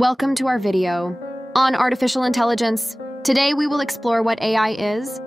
Welcome to our video on artificial intelligence. Today we will explore what AI is,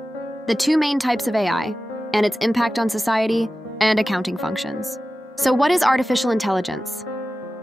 the two main types of AI, and its impact on society and accounting functions. So what is artificial intelligence?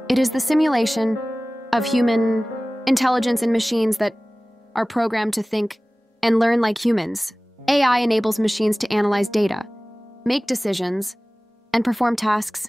It is the simulation of human intelligence in machines that are programmed to think and learn like humans. AI enables machines to analyze data, make decisions, and perform tasks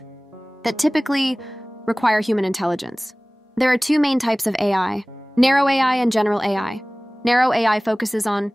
that typically require human intelligence. There are two main types of AI narrow AI and general AI. Narrow AI focuses on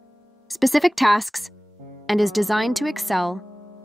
specific tasks and is designed to excel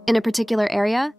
in a particular area,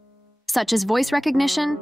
such as voice recognition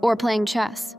or playing chess.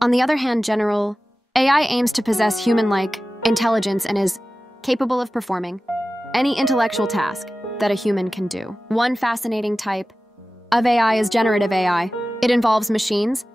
On the other hand, general AI aims to possess human like intelligence and is capable of performing any intellectual task that a human can do. One fascinating type of AI is generative AI. It involves machines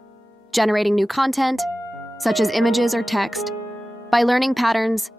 generating new content, such as images or text, by learning patterns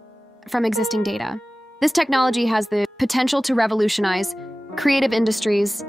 from existing data. This technology has the potential to revolutionize creative industries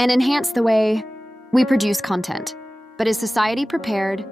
and enhance the way we produce content. But is society prepared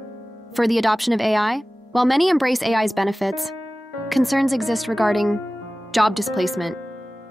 for the adoption of AI? While many embrace AI's benefits, concerns exist regarding job displacement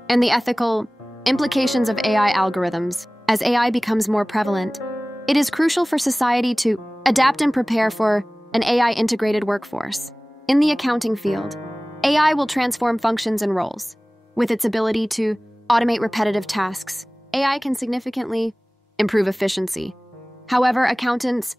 and the ethical implications of AI algorithms. As AI becomes more prevalent, it is crucial for society to adapt and prepare for an AI integrated workforce. In the accounting field, AI will transform functions and roles. With its ability to automate repetitive tasks, AI can significantly improve efficiency. However, accountants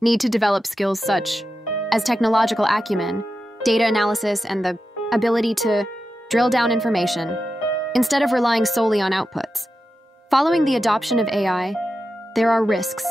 need to develop skills such as technological acumen, data analysis, and the ability to drill down information instead of relying solely on outputs. Following the adoption of AI, there are risks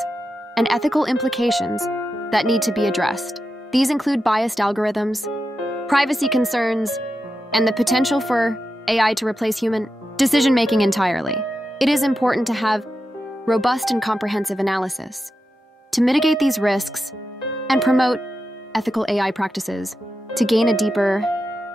and ethical implications that need to be addressed. These include biased algorithms, privacy concerns, and the potential for AI to replace human decision making entirely. It is important to have robust and comprehensive analysis to mitigate these risks and promote ethical AI practices. To gain a deeper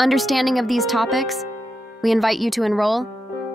understanding of these topics, we invite you to enroll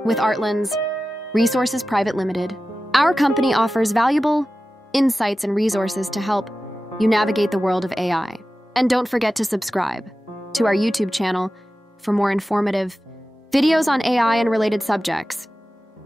with Artlands Resources Private Limited. Our company offers valuable insights and resources to help you navigate the world of AI. And don't forget to subscribe to our YouTube channel for more informative videos on AI and related subjects.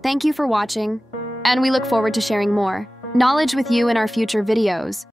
Thank you for watching, and we look forward to sharing more knowledge with you in our future videos.